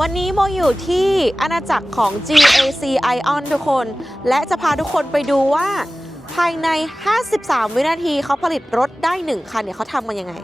วันนี้โมอยู่ที่อาณาจักรของ GAC Ion ทุกคน และจะพาทุกคนไปดูว่า ภายใน 53 วินาทีเขาผลิตรถได้ 1 คันเนี่ยเขาทำมันยังไง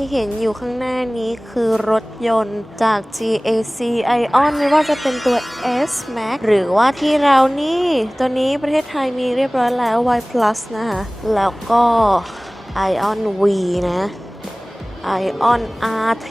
ที่เห็นอยู่ข้างหน้านี้คือรถยนต์จาก GAC Ion ไม่ว่าจะเป็นตัว S Max หรือว่าที่เรานี่ ตัวนี้ประเทศไทยมีเรียบร้อยแล้ว Y Plus นะคะแล้วก็ Ion V นะ Ion RT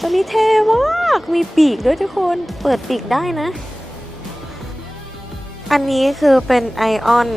ตัวนี้เท่มาก มีปีกด้วยทุกคน เปิดปีกได้นะ อันนี้คือเป็น Ion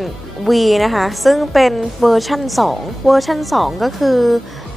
V นะคะ ซึ่งเป็นเวอร์ชัน2 เวอร์ชัน2 ก็คือ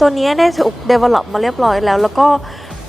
ตัวนี้ได้ถูก develop มาเรียบร้อยแล้ว แล้วก็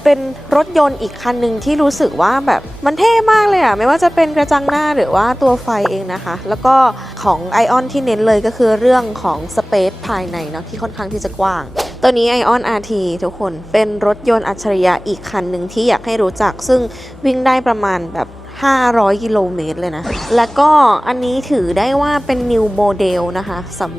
เป็นรถยนต์อีกคันหนึ่งที่รู้สึกว่าแบบมันเท่มากเลยอะไม่ว่าจะเป็นกระจังหน้าหรือว่าตัวไฟเองนะคะ แล้วก็ของ Ion ที่เน้นเลยก็คือเรื่องของ Space ภายในเนาะที่ค่อนข้างที่จะกว้าง ตัวนี้ Ion RT ทุกคนเป็นรถยนต์อัจฉริยะอีกคันหนึ่งที่อยากให้รู้จัก ซึ่งวิ่งได้ประมาณแบบ 500 กิโลเมตรเลยนะ แล้วก็อันนี้ถือได้ว่าเป็น new model นะคะสำ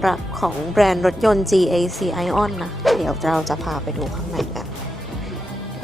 หรับของแบรนด์รถยนต์ GAC Ion นะ เดี๋ยวเราจะพาไปดูข้างในกัน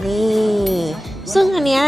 นี่ ซึ่งอันเนี้ย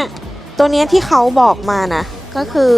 ตัวเนี้ยที่เขาบอกมานะ ก็คือ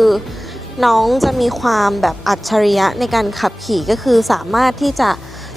น้องจะมีความแบบอัจฉริยะในการขับขี่ก็คือสามารถที่จะ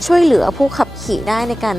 ช่วยเหลือผู้ขับขี่ได้ในการ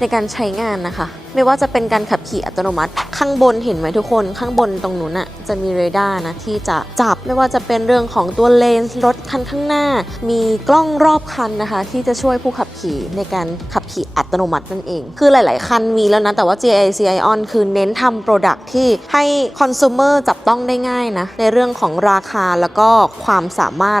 ในการใช้งานนะคะ ไม่ว่าจะเป็นการขับขี่อัตโนมัติ ข้างบนเห็นไหมทุกคน ข้างบนตรงนู้นอะจะมีเรดาร์นะที่จะจับไม่ว่าจะเป็นเรื่องของตัวเลนส์รถคันข้างหน้า มีกล้องรอบคันนะคะ ที่จะช่วยผู้ขับขี่ในการขับขี่อัตโนมัตินั่นเอง คือหลาย ๆ คันมีแล้วนะ แต่ว่า GIC Ion คือเน้นทำโปรดักที่ให้คอน sumer จับต้องได้ง่ายนะ ในเรื่องของราคาแล้วก็ความสามารถ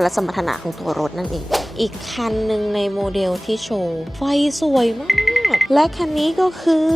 และสมรรถนะของตัวรถนั่นเอง อีกคันหนึ่งในโมเดลที่โชว์ ไฟสวยมาก และคันนี้ก็คือ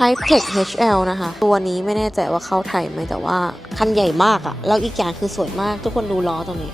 Hype Tech HL นะคะ ตัวนี้ไม่แน่ใจว่าเข้าไทยไหมแต่ว่าคันใหญ่มากอะแล้วอีกอย่างคือสวยมาก ทุกคนดูล้อตรงนี้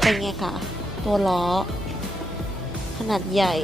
เป็นไงคะ ตัวล้อ ขนาดใหญ่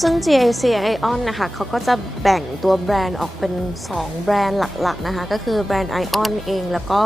ซึ่ง GAC Ion นะคะเขาก็จะแบ่งตัวแบรนด์ออกเป็น 2 แบรนด์หลักๆนะคะ ก็คือแบรนด์ Ion เองแล้วก็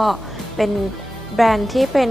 เป็น แบรนด์ที่เป็น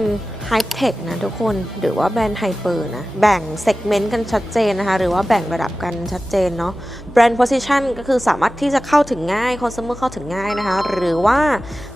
High Tech นะทุกคนหรือว่าแบรนด์ Hyper นะ แบ่งเซกเมนต์กันชัดเจนนะคะ หรือว่าแบ่งระดับกันชัดเจนเนาะแบรนด์ Position ก็คือสามารถที่จะเข้าถึงง่าย Consumer เข้าถึงง่ายนะคะ หรือว่า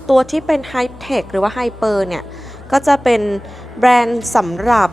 ตัวที่เป็น High Tech หรือว่า Hyper เนี่ย ก็จะเป็นแบรนด์สำหรับ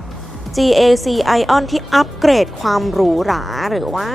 GAC Ion ที่อัปเกรดความหรูหรา หรือว่า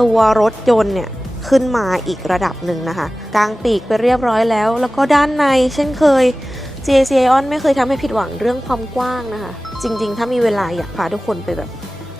ตัวรถยนต์เนี่ยขึ้นมาอีกระดับหนึ่งนะคะ กลางปีกไปเรียบร้อยแล้ว แล้วก็ด้านในเช่นเคย GAC Ion ไม่เคยทำให้ผิดหวังเรื่องความกว้างนะคะ จริงๆ ถ้ามีเวลาอยากพาทุกคนไปแบบ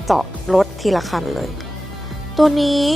เจาะรถทีละคันเลย ตัวนี้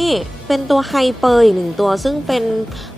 เป็นตัวไฮเปอร์อีกหนึ่งตัว ซึ่งเป็น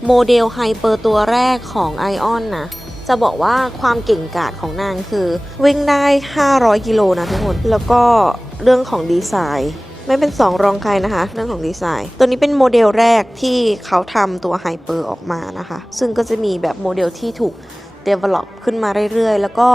โมเดลไฮเปอร์ตัวแรกของ Ion นะจะบอกว่าความเก่งกาจของนางคือ วิ่งได้ 500 กิโลนะทุกคน แล้วก็เรื่องของดีไซน์ ไม่เป็นสองรองใครนะคะ เรื่องของดีไซน์ ตัวนี้เป็นโมเดลแรกที่เขาทำตัวไฮเปอร์ออกมานะคะ ซึ่งก็จะมีแบบโมเดลที่ถูก develop ขึ้นมาเรื่อยๆ แล้วก็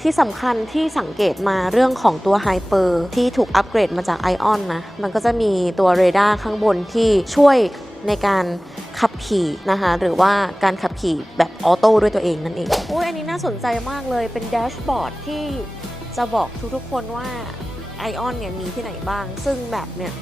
ที่สำคัญที่สังเกตมาเรื่องของตัวไฮเปอร์ที่ถูกอัปเกรดมาจาก Ion นะ มันก็จะมีตัวเรดาร์ข้างบนที่ช่วยในการขับขี่นะคะหรือว่าการขับขี่แบบออโต้ด้วยตัวเองนั่นเองอุ้ยอันนี้น่าสนใจมากเลยเป็นแดชบอร์ดที่จะบอกทุกๆคนว่า Ion เนี่ยมีที่ไหนบ้าง ซึ่งแบบเนี่ย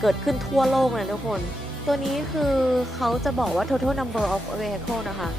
เกิดขึ้นทั่วโลกเลยทุกคน ตัวนี้คือเขาจะบอกว่า total number of vehicle นะคะ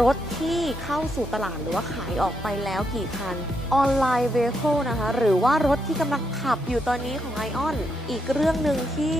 รถที่เข้าสู่ตลาดหรือว่าขายออกไปแล้วกี่คันออนไลน์ vehicle นะคะ หรือว่ารถที่กำลังขับอยู่ตอนนี้ของ ION อีกเรื่องหนึ่งที่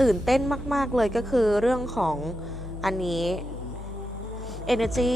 ตื่นเต้นมาก ๆ เลยก็คือเรื่องของอันนี้ Energy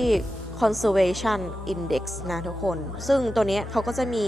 Conservation Index นะทุกคน ซึ่งตัวนี้เขาก็จะมี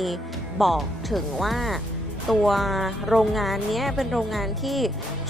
บอกถึงว่าตัวโรงงานนี้เป็นโรงงานที่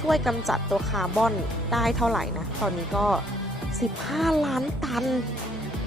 ช่วยกำจัดตัวคาร์บอนได้เท่าไหร่นะ ตอนนี้ก็ 15 ล้านตัน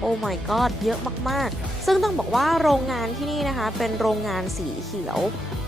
โอ้ my god เยอะมากๆ ซึ่งต้องบอกว่าโรงงานที่นี่นะคะ เป็นโรงงานสีเขียว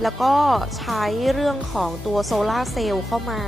แล้วก็ใช้เรื่องของตัวโซลาเซลล์เข้ามา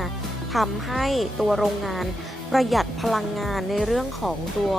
ทำให้ตัวโรงงานประหยัดพลังงานในเรื่องของตัว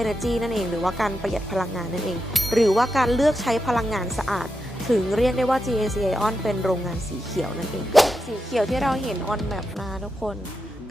Energy นั่นเอง หรือว่าการประหยัดพลังงานนั่นเอง หรือว่าการเลือกใช้พลังงานสะอาด ถึงเรียกได้ว่า GAC Ion เป็นโรงงานสีเขียวนั่นเอง สีเขียวที่เราเห็นออนแมปนะทุกคน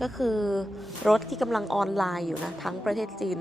ก็คือรถที่กำลังออนไลน์อยู่นะทั้งประเทศจีน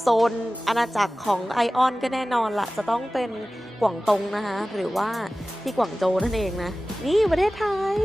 โซนอาณาจักรของไอออนก็แน่นอนละจะต้องเป็นกวางตงนะคะหรือว่าที่กวางโจนั่นเองนะ นี่ประเทศไทย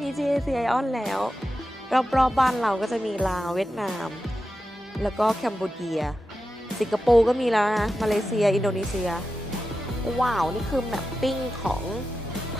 มี GAC Ion แล้วรอบๆบบ้านเราก็จะมีลาวเวียดนาม แล้วก็แคนเบเดีย สิงคโปร์ก็มีแล้วนะมาเลเซีย อินโดนีเซีย ว้าว นี่คือแมปปิ้งของ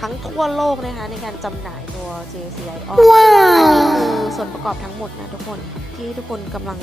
ทั้งทั่วโลกนะคะในการจำหน่ายตัว JCI on ว้าอันนี้วคือส่วนประกอบทั้งหมดนะทุกคนที่ทุกคนกำลัง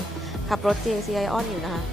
ขับรถ JCI on อยู่นะคะ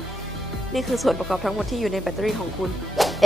นี่คือส่วนประกอบทั้งหมดที่อยู่ในแบตเตอรี่ของคุณ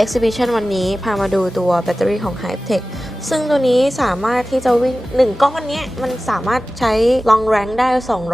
Exhibition วันนี้พามาดูตัวแบตเตอรี่ของ Hytech ซึ่งตัวนี้สามารถที่จะวิ่ง 1 ก้อนเนี้ยมันสามารถใช้ long range ได้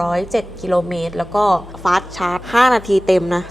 207 กิโลเมตร แล้วก็ fast charge 5 นาทีเต็มนะ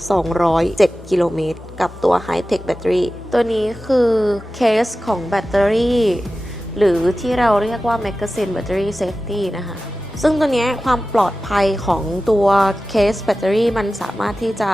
207 กิโลเมตร กับตัว Hytech Battery ตัวนี้คือเคสของแบตเตอรี่ หรือที่เราเรียกว่า Magazine Battery Safety นะคะซึ่งตัวเนี้ยความปลอดภัยของตัวเคสแบตเตอรี่มันสามารถที่จะ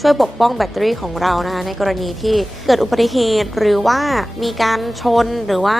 ช่วยปกป้องแบตเตอรี่ของเรานะคะในกรณีที่เกิดอุบัติเหตุ หรือว่ามีการชนหรือว่า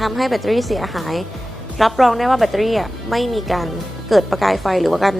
ทำให้แบตเตอรี่เสียหาย รับรองได้ว่าแบตเตอรี่ไม่มีการเกิดประกายไฟหรือว่าการ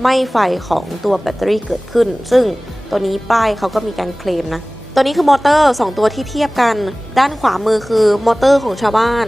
ไหม้ไฟของตัวแบตเตอรี่เกิดขึ้น ซึ่งตัวนี้ป้ายเขาก็มีการเคลมนะตัวนี้คือมอเตอร์ 2 ตัวที่เทียบกัน ด้านขวามือคือมอเตอร์ของชาวบ้าน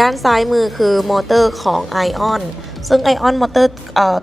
ด้านซ้ายมือคือมอเตอร์ของไอออน ซึ่งไอออนมอเตอร์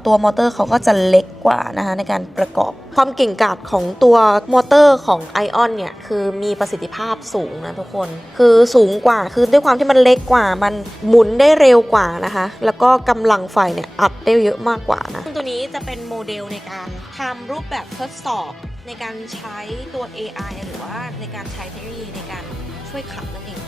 ตัวมอเตอร์เขาก็จะเล็กกว่านะคะในการประกอบ ความเก่งกาจของตัวมอเตอร์ของไอออนเนี่ย คือมีประสิทธิภาพสูงนะทุกคน คือสูงกว่า คือด้วยความที่มันเล็กกว่า มันหมุนได้เร็วกว่านะคะ แล้วก็กำลังไฟเนี่ย อัดได้เยอะมากกว่านะตัวนี้จะเป็นโมเดลในการทำรูปแบบทดสอบในการใช้ตัว AI หรือว่าในการใช้เทคโนโลยีในการช่วยขับนั่นเอง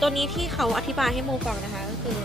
ตัวนี้ที่เขาอธิบายให้โมฟังนะคะก็คือ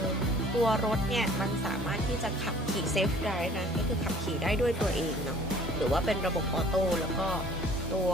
ตัวรถเนี่ยมันสามารถที่จะขับขี่เซฟได้นะก็คือขับขี่ได้ด้วยตัวเองเนาะหรือว่าเป็นระบบออโต้แล้วก็ตัว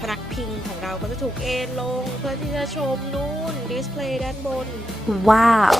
พนักพิงของเราก็จะถูกเอนลง เพื่อที่จะชมนู่นดิสเพลย์ด้านบน ว้าว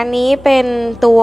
อันนี้เป็นตัว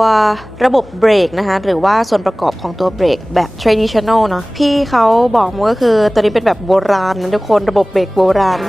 ระบบเบรกนะคะหรือว่าส่วนประกอบของตัวเบรกแบบ traditional เนาะพี่เขาบอกมาก็คือตัวนี้เป็นแบบโบราณนะทุกคนระบบเบรกโบราณ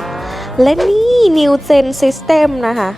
และนี่ new gen system นะคะ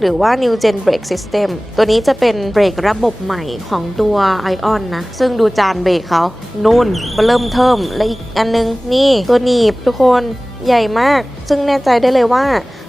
หรือว่า new gen brake system ตัวนี้จะเป็นเบรกระบบใหม่ของตัว Ion นะ ซึ่งดูจานเบรกเขานุ่นเริ่มเทิมและอีกอันนึง นี่ตัวหนีบทุกคนใหญ่มาก ซึ่งแน่ใจได้เลยว่า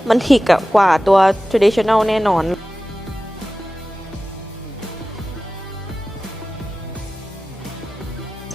มันถีกกว่าตัว traditional แน่นอน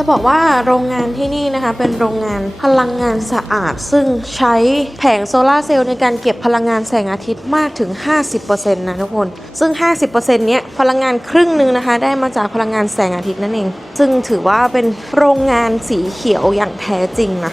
จะบอกว่าโรงงานที่นี่นะคะเป็นโรงงานพลังงานสะอาด ซึ่งใช้แผงโซลาร์เซลล์ในการเก็บพลังงานแสงอาทิตย์มากถึง 50%นะทุกคน ซึ่ง 50%เนี้ยพลังงานครึ่งหนึ่งนะคะ ได้มาจากพลังงานแสงอาทิตย์นั่นเอง ซึ่งถือว่าเป็นโรงงานสีเขียวอย่างแท้จริงนะ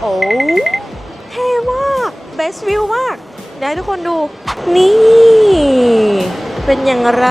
โอ้เท่มาก best view มากเดี๋ยวให้ทุกคนดู นี่ เป็นอย่างไร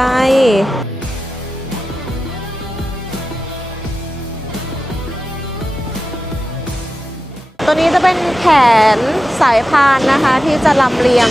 ตัวนี้จะเป็นแขนสายพานนะคะ ที่จะลำเลียง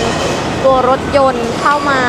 ตัวรถยนต์เข้ามา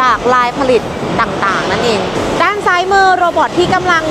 จากลายผลิตต่างๆ นั่นเอง ด้านซ้ายมือโรบอทที่กำลัง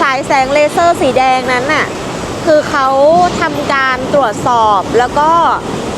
ฉายแสงเลเซอร์สีแดงนั้นน่ะคือเขาทำการตรวจสอบแล้วก็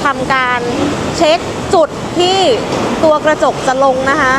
ทำการเช็คจุดที่ตัวกระจกจะลงนะคะ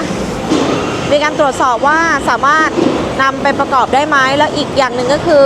มีการตรวจสอบว่าสามารถ นำไปประกอบได้ไหมแล้วอีกอย่างหนึ่งก็คือ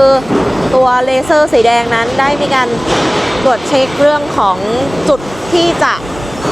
ตัวเลเซอร์สีแดงนั้นได้มีการตรวจเช็คเรื่องของจุดที่จะ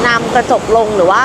นำกระจกลงหรือว่า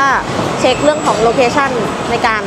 เช็คเรื่องของโลเคชันในการ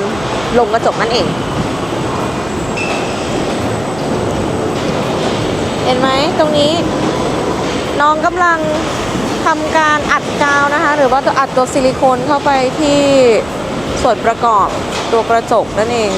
ลงกระจกนั่นเอง เห็นไหมตรงนี้น้องกำลังทำการอัดกาวนะคะ หรือว่าตัวอัดตัวซิลิโคนเข้าไปที่ส่วนประกอบตัวกระจกนั่นเอง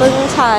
ซึ่งใช้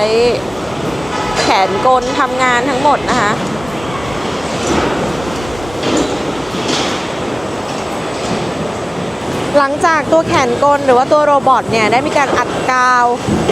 แขนกลทำงานทั้งหมดนะคะหลังจากตัวแขนกลหรือว่าตัวโรบอทเนี่ยได้มีการอัดกาว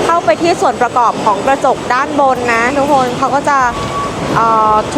เข้าไปที่ส่วนประกอบของกระจกด้านบนนะทุกคนเขาก็จะ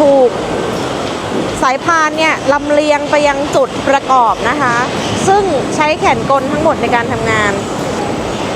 ถูกสายพานเนี่ยลำเลียงไปยังจุดประกอบนะคะ ซึ่งใช้แขนกลทั้งหมดในการทำงาน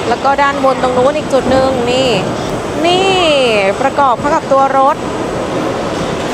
แล้วก็ด้านบนตรงนู้นอีกจุดหนึ่งนี่ นี่ประกอบเข้ากับตัวรถ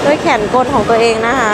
ด้วยแขนกลของตัวเองนะคะ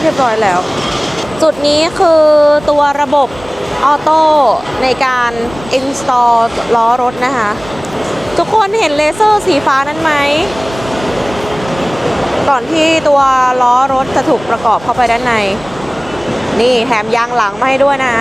เรียบร้อยแล้ว จุดนี้คือตัวระบบออโต้ในการ install ล้อรถนะคะ ทุกคนเห็นเลเซอร์สีฟ้านั้นไหม ก่อนที่ตัวล้อรถจะถูกประกอบเข้าไปด้านใน นี่แถมยางหลังมาให้ด้วยนะ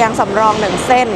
ยางสำรองหนึ่งเส้น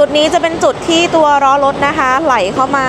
จุดนี้จะเป็นจุดที่ตัวล้อรถนะคะ ไหลเข้ามา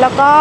แล้วก็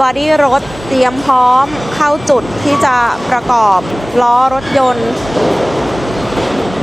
บอดี้รถเตรียมพร้อมเข้าจุดที่จะประกอบล้อรถยนต์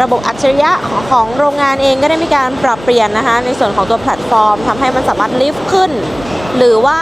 ระบบอัจฉริยะของโรงงานเองก็ได้มีการปรับเปลี่ยนนะคะ ในส่วนของตัวแพลตฟอร์มทำให้มันสามารถลิฟต์ขึ้น หรือว่า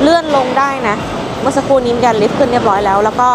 เลื่อนลงได้นะ เมื่อสักครู่นี้มีการลิฟต์ขึ้นเรียบร้อยแล้ว แล้วก็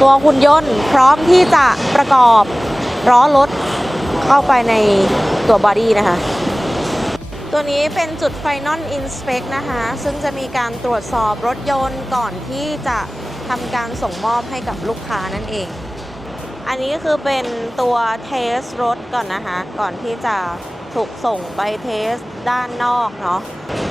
ตัวหุ่นยนต์พร้อมที่จะประกอบล้อรถเข้าไปใน ตัวบอดี้นะคะ ตัวนี้เป็นจุด Final Inspect นะคะ ซึ่งจะมีการตรวจสอบรถยนต์ก่อนที่จะทำการส่งมอบให้กับลูกค้านั่นเอง อันนี้ก็คือเป็นตัวเทสรถก่อนนะคะ ก่อนที่จะถูกส่งไปเทสด้านนอกเนาะ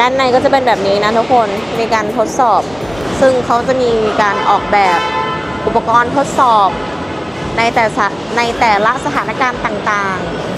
ด้านในก็จะเป็นแบบนี้นะทุกคน มีการทดสอบ ซึ่งเขาจะมีการออกแบบอุปกรณ์ทดสอบในแต่ในแต่ละสถานการณ์ต่างๆ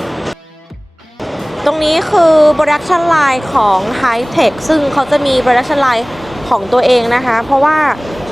ตรงนี้คือ production line ของ High Tech ซึ่งเขาจะมี production line ของตัวเองนะคะ เพราะว่า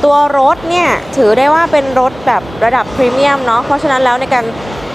ตัวรถเนี่ย ถือได้ว่าเป็นรถแบบระดับพรีเมียมเนาะเพราะฉะนั้นแล้วในการ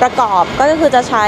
ประกอบก็คือจะใช้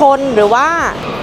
คนหรือว่า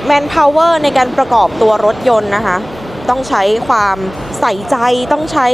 manpower ในการประกอบตัวรถยนต์นะคะ ต้องใช้ความใส่ใจต้องใช้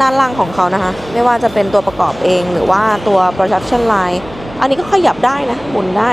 ด้านล่างของเขานะคะ ไม่ว่าจะเป็นตัวประกอบเองหรือว่าตัว production line อันนี้ก็ขยับได้นะหมุนได้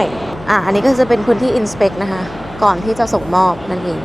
อะอันนี้ก็จะเป็นพื้นที่ inspect นะคะ ก่อนที่จะส่งมอบนั่นเอง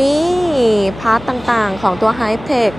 นี่พาร์ตต่างๆของตัว High Tech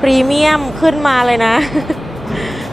พรีเมียมขึ้นมาเลยนะ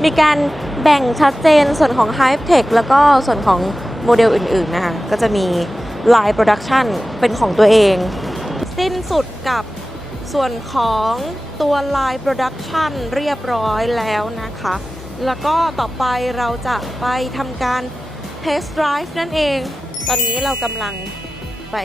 มีการแบ่งชัดเจนส่วนของ High Tech แล้วก็ส่วนของโมเดลอื่นๆนะคะ ก็จะมี Line Production เป็นของตัวเอง สิ้นสุดกับส่วนของตัว Line Production เรียบร้อยแล้วนะคะ แล้วก็ต่อไปเราจะไปทำการ Test Drive นั่นเอง ตอนนี้เรากำลัง ไป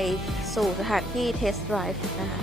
สู่สถานที่ Test Drive นะคะ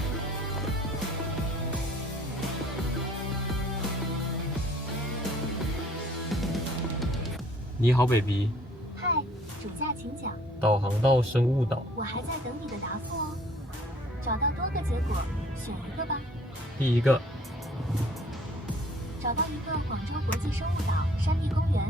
你好，baby。嗨，主驾请讲，导航到生物岛，我还在等你的答复哦。找到多个结果，选一个吧。第一个，找到一个广州国际生物岛山地公园，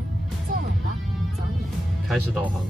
坐稳了，走你。开始导航。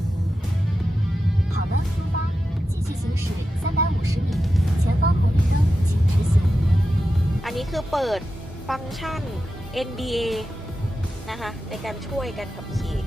好的，出发， 继续行驶三百五十米，前方红绿灯请直行。 อันนี้คือเปิดฟังก์ชัน NDA นะคะ ในการช่วยกันขับขี่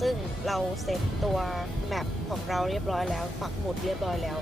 ซึ่งเราเซตตัวแมปของเราเรียบร้อยแล้ว ปักหมุดเรียบร้อยแล้ว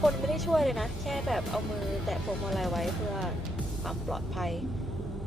คนไม่ได้ช่วยเลยนะ แค่แบบเอามือแตะพวงมาลัยไว้เพื่อความปลอดภัย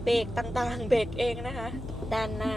เบรกต่างๆ เบรกเองนะคะ ด้านหน้า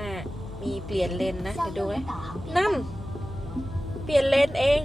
มีเปลี่ยนเลนนะ 向 เดี๋ยวดู 右 ไหม 的导航变 นั่น 道。 เปลี่ยนเลนเอง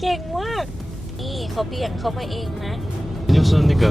เก่งมาก นี่เขาเบี่ยงเข้ามาเองนะ 就是那个，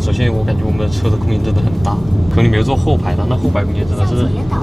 首先我感觉我们的车的空间真的很大，可能你没有坐后排的，那后排空间真的是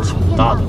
挺大的。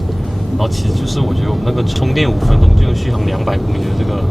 然后其实就是我觉得我们那个充电五分钟就能续航两百公里的这个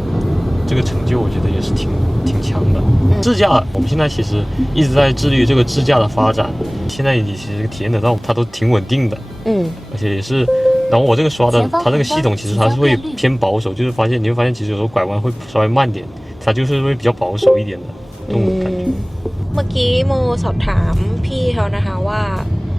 这个成就，我觉得也是挺挺强的。智驾，我们现在其实一直在致力于这个智驾的发展，现在你其实体验得到它都挺稳定的。 อืม 而且也是，然后我这个刷的，它这个系统其实它是会偏保守，就是发现你会发现其实有时候拐弯会稍微慢点，它就是会比较保守一点的这种感觉。 เมื่อกี้โมสอบถามพี่เขานะคะว่า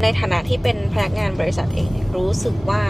ในฐานะที่เป็นพนักงานบริษัทเองเนี่ยรู้สึกว่า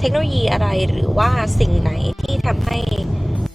เทคโนโลยีอะไรหรือว่าสิ่งไหนที่ทำให้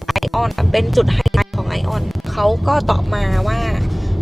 ไอออนเป็นจุดไฮไลท์ของไอออนเขาก็ตอบมาว่า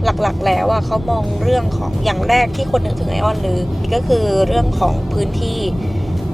หลักๆ แล้วอะเขามองเรื่องของอย่างแรกที่คนนึกถึงไอออนเลยก็คือเรื่องของพื้นที่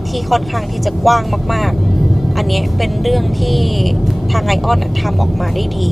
ที่ค่อนข้างที่จะกว้างมาก ๆ อันนี้เป็นเรื่องที่ทางไอออนทำออกมาได้ดี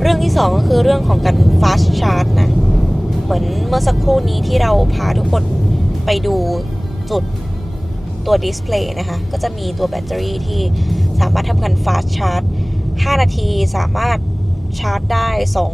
เรื่องที่สองก็คือเรื่องของการ fast charge นะ เหมือนเมื่อสักครู่นี้ที่เราพาทุกคนไปดูจุดตัวดิสเพลย์นะคะ ก็จะมีตัวแบตเตอรี่ที่สามารถทำการ fast charge 5 นาทีสามารถ ชาร์จได้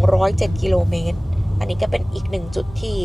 207 กิโลเมตร อันนี้ก็เป็นอีกหนึ่งจุดที่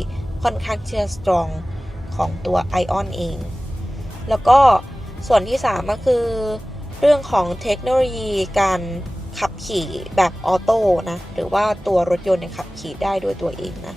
ค่อนข้างที่จะ strong ของตัว Ion เอง แล้วก็ส่วนที่ 3 ก็คือเรื่องของเทคโนโลยีการขับขี่แบบออโต้นะ หรือว่าตัวรถยนต์เนี่ยขับขี่ได้ด้วยตัวเองนะ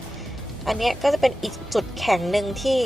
อันนี้ก็จะเป็นอีกจุดแข็งหนึ่งที่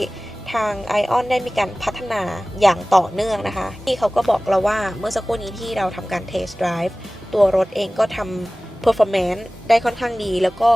ทาง ION ได้มีการพัฒนาอย่างต่อเนื่องนะคะ ที่เขาก็บอกเราว่าเมื่อสักครู่นี้ที่เราทำการ test drive ตัวรถเองก็ทำ performance ได้ค่อนข้างดี แล้วก็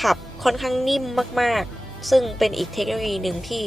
ขับค่อนข้างนิ่มมากๆ ซึ่งเป็นอีกเทคโนโลยีหนึ่งที่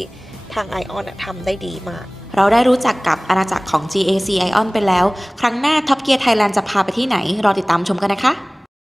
ทาง ION อะทำได้ดีมาก เราได้รู้จักกับอาณาจักรของ GAC Ion ไปแล้ว ครั้งหน้า Top Gear Thailand จะพาไปที่ไหน รอติดตามชมกันนะคะ